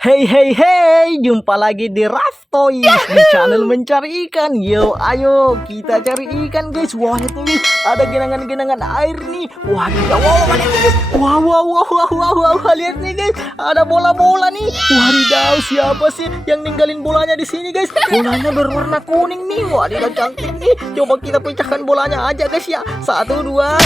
Hey hey hey, jumpa lagi di Raf Toys di channel mencari ikan. Yo, ayo kita cari ikan guys. Wah nih guys, ada genangan-genangan air nih. Wah, di wow, nih guys. Wow, wow, wow, wow, wow, wow, lihat nih guys. Ada bola-bola nih. Wadidaw, siapa sih yang ninggalin bolanya di sini guys? Bolanya berwarna kuning nih. Wadidaw cantik nih. Coba kita pecahkan bolanya aja guys ya. Satu, dua,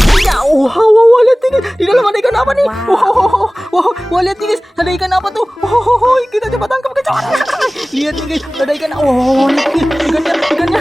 tiga. Wow, wow, wow, lihat nih guys. Di dalam ada ikan apa nih? Wow, wow, wow, wow, wow, lihat nih guys. Ada ikan apa tuh? Wow, wow, kita coba tangkap guys. Lihat nih guys, ada ikan. Oh, ikannya, ikannya, ikannya,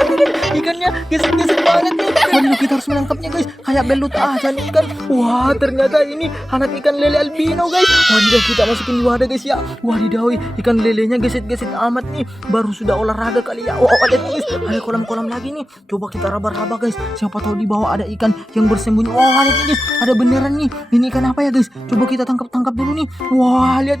guys. ikannya gesek-gesek banget nih. Kita harus menangkapnya guys. Kayak belut aja nih ikan. Wah, ternyata ini anak ikan lele albino guys. Wadidaw, kita masukin di wadah guys ya. Wadidaw, ikan lelenya gesit-gesit amat nih. Baru sudah olahraga kali ya. Wah, lihat nih guys, ada kolam-kolam lagi nih. Coba kita raba-raba guys. Siapa tahu di bawah ada ikan yang bersembunyi. Wah, lihat nih guys, ada beneran nih. Ini ikan apa ya guys? Coba kita tangkap-tangkap dulu nih. Wah, lihat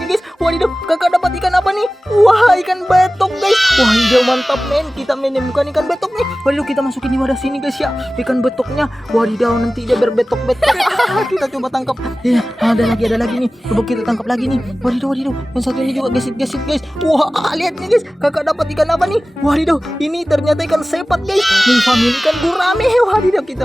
nih guys. Wadidaw, kakak dapat ikan apa nih? Wah, ikan betok guys. Wah, hijau mantap men. Kita menemukan ikan betok nih. Wadidaw, kita masukin di wadah sini guys ya. Ikan betoknya. Wadidaw, nanti dia berbetok-betok. Ah, kita coba tangkap. Iya, ada lagi, ada lagi nih. Coba kita tangkap lagi nih. Wadidaw, wadidaw. Yang satu ini juga gesit-gesit guys. Wah, ah, lihat nih guys. Kakak dapat ikan apa nih? Wadidaw, ini ternyata ikan sepat guys. Nih, family ikan gurame. Wadidaw, kita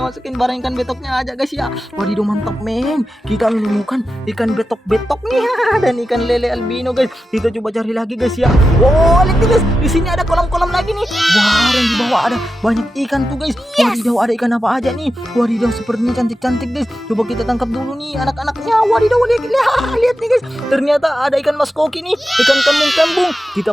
masukin barang ikan betoknya aja guys ya. Wadidaw, mantap men. Kita menemukan ikan betok-betok nih dan ikan lele albino guys. Kita coba cari lagi guys ya. Wow, lihat nih guys. Di sini ada kolam-kolam lagi nih. Wah, dan di bawah ada banyak ikan tuh guys. Wadidaw, ada ikan apa aja nih? Wadidaw, sepertinya cantik-cantik guys. Coba kita tangkap dulu nih anak-anaknya. Wadidaw, lihat, lihat, lihat nih guys. Ternyata ada ikan mas koki nih. Ikan kembung-kembung. Kita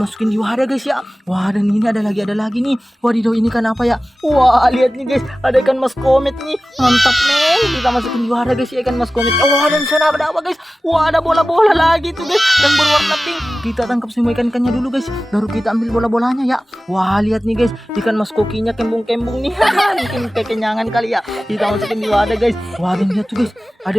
masukin di wadah guys ya. Wah, dan ini ada lagi, ada lagi nih. Wadidaw, ini kan apa ya? Wah, lihat nih guys. Ada ikan mas komet nih. Mantap men. Kita masukin di wadah guys ya ikan mas komet. Wah, dan sana ada apa guys? Wah, ada bola-bola lagi tuh guys. Yang berwarna pink. Kita tangkap semua ikan-ikannya dulu guys. Baru kita ambil bola-bolanya ya. Wah, lihat nih guys. Ikan mas kokinya kembung-kembung nih. Mungkin kekenyangan kali ya. Kita masukin di wadah guys. Wah, dan lihat tuh guys. Ada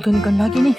ikan-ikan lagi nih.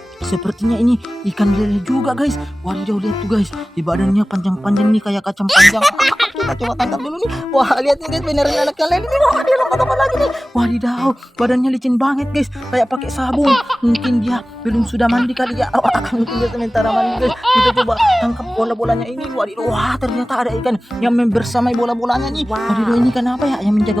Sepertinya ini ikan lele juga guys. Wadidaw lihat tuh guys. Di badannya panjang-panjang nih kayak kacang panjang. Kita coba tangkap dulu nih. Wah lihat nih guys beneran anak lele nih. Wah dia lompat-lompat lagi nih. Wadidaw badannya licin banget guys. Kayak pakai sabun. Mungkin dia belum sudah mandi kali ya. Oh, mungkin dia sementara mandi guys. Kita coba tangkap bola-bolanya ini. Wadidaw wah ternyata ada ikan yang membersamai bola-bolanya nih. Wadidaw ini kan apa ya yang menjaga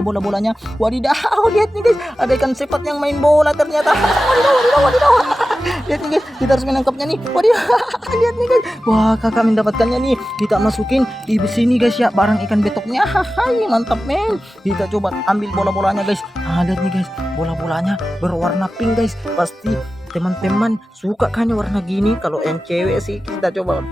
bola-bolanya. Wadidaw lihat nih guys. Ada ikan sepat yang main bola ternyata. Wadidaw wadidaw wadidaw. Lihat nih guys, kita harus menangkapnya nih. Waduh, lihat nih guys. Wah, kakak mendapatkannya nih. Kita masukin di sini guys ya, barang ikan betoknya. Hai, mantap men. Kita coba ambil bola-bolanya guys. Ah, lihat nih guys, bola-bolanya berwarna pink guys. Pasti teman-teman suka kan warna gini? Kalau yang cewek sih kita coba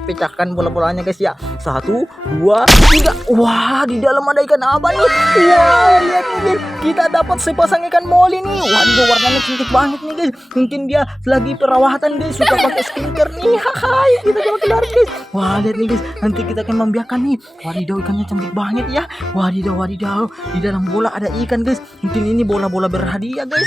pecahkan bola-bolanya guys ya. Satu dua tiga. Wah di dalam ada ikan apa nih? Wah lihat guys kita dapat sepasang ikan moli nih. Waduh warnanya cantik banget nih guys. Mungkin dia lagi perawatan guys. Suka pakai skincare nih. Hai kita coba keluarin guys. Wah lihat nih guys. Nanti kita akan membiarkan nih. Wadidaw ikannya cantik banget ya. Wadidaw wadidaw. Di dalam bola ada ikan guys. Mungkin ini bola-bola berhadiah guys.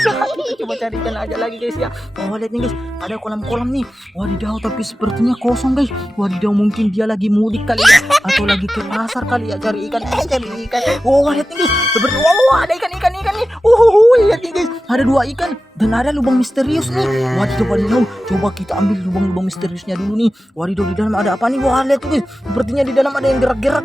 Kita coba cari ikan aja lagi guys ya. Oh lihat nih guys. Ada kolam-kolam nih. Wadidaw tapi sepertinya kosong guys. Wadidaw mungkin dia lagi mudik kali ya. Atau lagi ke pasar kali ya. Cari ikan eh cari ikan. Oh lihat nih guys. Seperti wow ada ikan ikan ikan nih. Uh lihat nih guys. Ada dua ikan dan ada lubang misterius nih. Wadidaw wadidaw. Coba kita ambil lubang-lubang misteriusnya dulu nih. Wadidaw di dalam ada apa nih? Wah lihat tuh guys. Sepertinya di dalam ada yang gerak-gerak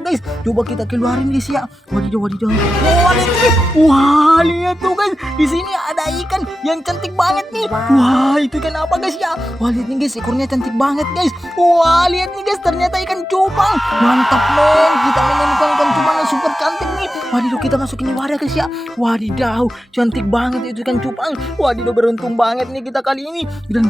guys. Coba kita keluarin guys ya. Wadidaw wadidaw. Guys. Wah lihat tuh guys. Di sini ada ikan yang cantik banget nih. Wah itu ikan apa guys ya? Wah lihat nih guys. Ekornya cantik banget guys. Wah lihat nih guys. Ternyata ikan cupang. Mantap men. Kita menemukan ikan cupang yang super cantik nih. Wadidaw kita masukin wadah guys ya. Wadidaw cantik banget itu ikan cupang. Wadidaw beruntung banget nih kita kali ini. Dan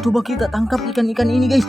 coba kita tangkap ikan-ikan ini guys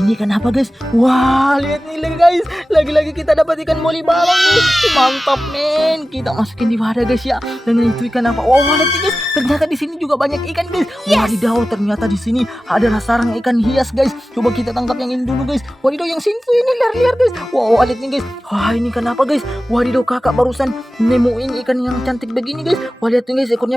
ini ikan apa guys? Wah lihat nih lagi guys. Lagi-lagi kita dapat ikan moli balong nih. Mantap men. Kita masukin di wadah guys ya. Dan itu ikan apa? Wah lihat nih guys. Ternyata di sini juga banyak ikan guys. Wadidaw ternyata di sini adalah sarang ikan hias guys. Coba kita tangkap yang ini dulu guys. Wadidaw yang sini ini liar-liar guys. Wow lihat nih guys. Wah ini ikan apa guys? Wadidaw kakak barusan nemuin ikan yang cantik begini guys. Wah lihat nih guys ekornya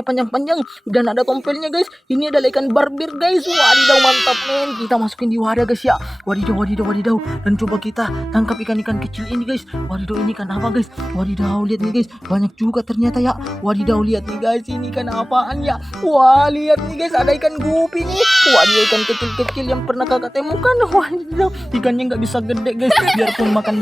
panjang-panjang Dan ada tompelnya guys. Ini adalah ikan barbir guys. Wadidaw mantap men. Kita masukin di wadah guys ya Wadidaw, wadidaw, wadidaw. Dan coba kita tangkap ikan-ikan kecil ini guys. Wadidaw ini ikan apa guys? Wadidaw, lihat nih guys. Banyak juga ternyata ya. Wadidaw, lihat nih guys. Ini ikan apaan ya? Wah, lihat nih guys. Ada ikan gupi nih. Wadidaw, ikan kecil-kecil yang pernah kakak temukan. Wadidaw, ikannya nggak bisa gede guys. Biarpun makan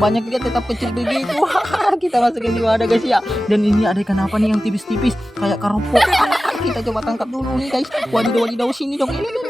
banyak dia tetap kecil begitu. Wah, kita masukin di wadah guys ya. Dan ini ada ikan apa nih yang tipis-tipis kayak keropok. kita coba tangkap dulu nih guys. Wadidaw, wadidaw sini dong. Ini,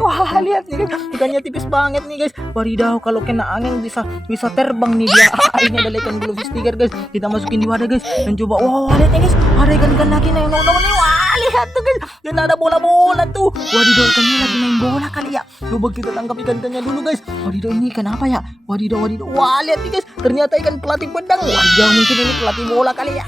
Wah, lihat nih guys. Ikannya tipis banget nih guys. Wadidaw, kalau kena angin bisa bisa terbang nih dia. ini adalah ikan bluefish tiger guys. Kita masukin di wadah guys. Dan coba, wah, lihat nih guys. Ada ikan-ikan lagi nih nongol nih. Wah, lihat tuh guys. Dan ada bola-bola tuh. Wadidaw, ikannya lagi main bola kali ya. Coba kita tangkap ikan-ikannya dulu guys. Wadidaw, ini ikan apa ya? Wadidaw, wadidaw. Wah, lihat nih guys. Ternyata ikan pelatih pedang. Wadidaw, mungkin ini pelatih bola kali ya.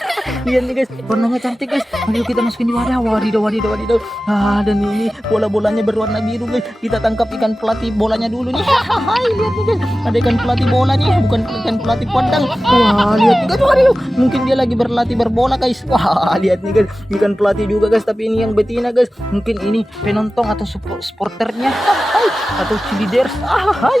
lihat nih guys, warnanya cantik guys. Ayo kita masukin di wadah. Wadidaw, wadidaw, wadidaw. Ah, dan ini bola-bolanya berwarna biru guys. Kita tangkap ikan pelatih bolanya dulu nih. Hai, lihat nih guys. Ada ikan pelatih bola nih, bukan ikan pelatih pedang. Wah, lihat nih guys. Wadidaw, mungkin dia lagi berlatih berbola guys. Wah, lihat nih guys. Ikan pelatih juga guys, tapi ini yang betina guys. Mungkin ini penonton atau support sporternya. Hai, atau cheerleaders. Ah, hai.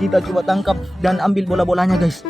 Kita coba tangkap dan ambil bola-bolanya guys.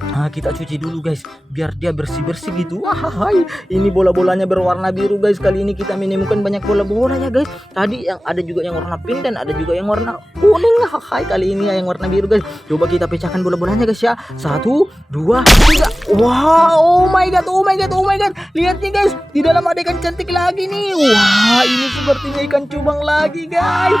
Nah, kita cuci dulu guys, biar dia bersih-bersih gitu. Wah, hai. ini bola-bolanya berwarna biru guys. Kali ini kita menemukan banyak bola-bola ya guys. Tadi yang ada juga yang warna pink dan ada juga yang warna kuning. Hai, kali ini yang warna biru guys. Coba kita pecahkan bola-bolanya guys ya. Satu, dua, tiga. Wow, oh my god, oh my god, oh my god. Lihat nih guys, di dalam ada ikan cantik lagi nih. Wah, ini sepertinya ikan cubang lagi guys.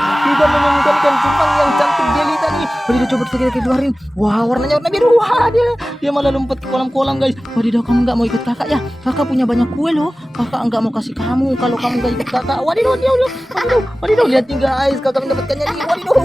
Kita menemukan ikan cubang yang cantik jelita nih. Kita coba kita keluarin. Wah, warnanya warna biru. Wah, dia dia malah lompat ke kolam-kolam guys. Wadidaw, kamu nggak mau ikut kakak ya? Kakak punya banyak kue loh. Kakak nggak mau kasih kamu kalau kamu nggak ikut kakak. Wadidaw, wadidaw, wadidaw, wadidaw. Lihat nih guys, kakak mendapatkannya nih. Wadidaw.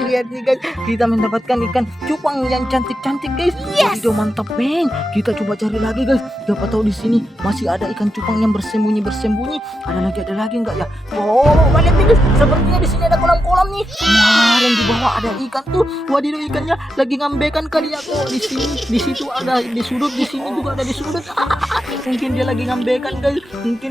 Lihat nih guys, kita mendapatkan ikan cupang yang cantik-cantik guys. Wadidaw, mantap bang. Kita coba cari lagi guys. Siapa tahu di sini masih ada ikan cupang yang bersembunyi bersembunyi. Ada lagi ada lagi nggak ya? Oh, lihat nih guys. Sepertinya di sini ada kolam-kolam nih. Wah, dan di bawah ada ikan tuh. Wadidaw ikannya lagi ngambekan kali ya. Oh, di sini, di situ ada di sudut, di sini juga ada di sudut. Mungkin dia lagi ngambekan guys. Mungkin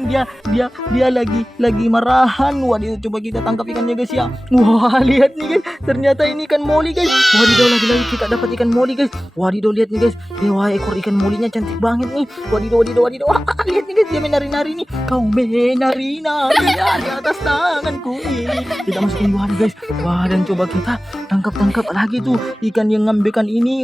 dia dia dia lagi lagi marahan. Wadidaw, coba kita tangkap ikannya guys ya. Wah, lihat nih guys. Ternyata ini ikan moli guys. Wadidaw, lagi-lagi kita dapat ikan moli guys. Wadidaw, lihat nih guys. Eh, wah, ekor ikan molinya cantik banget nih. Wadidaw, wadidaw, wadidaw. Wah, lihat nih guys, dia menari-nari nih. Kau menari-nari ya, di atas tanganku ini. Kita masukin wadah guys. Wah, dan coba kita tangkap-tangkap lagi tuh ikan yang ngambekan ini.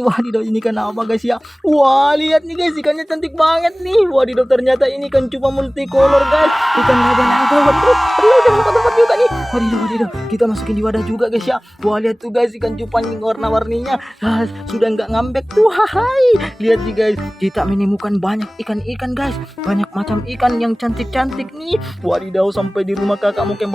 Wadidaw, ini ikan apa guys ya? Wah, lihat nih guys, ikannya cantik banget nih. Wadidaw, ternyata ini ikan cuma multicolor guys. Ikan naga-naga. Wadidaw, wadidaw, jangan tempat juga nih. Wadidaw, wadidaw. Kita masukin di wadah juga guys ya. Wah, lihat tuh guys, ikan cupang yang warna-warninya. Ah, sudah nggak ngambek tuh. Hai. Lihat nih guys, kita menemukan banyak ikan-ikan guys. Banyak macam ikan yang cantik-cantik nih. Wadidaw, sampai di rumah kakak mungkin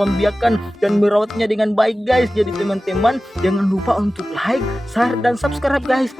membiarkan dan merawatnya dengan baik guys. Jadi teman-teman, jangan lupa untuk like, share, dan subscribe guys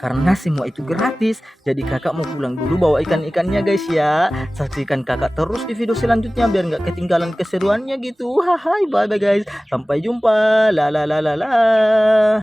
karena semua itu gratis. Jadi kakak mau pulang dulu bawa ikan-ikannya guys ya. Saksikan kakak terus di video selanjutnya biar nggak ketinggalan keseruannya gitu. Hai bye bye guys. Sampai jumpa. La la la la la.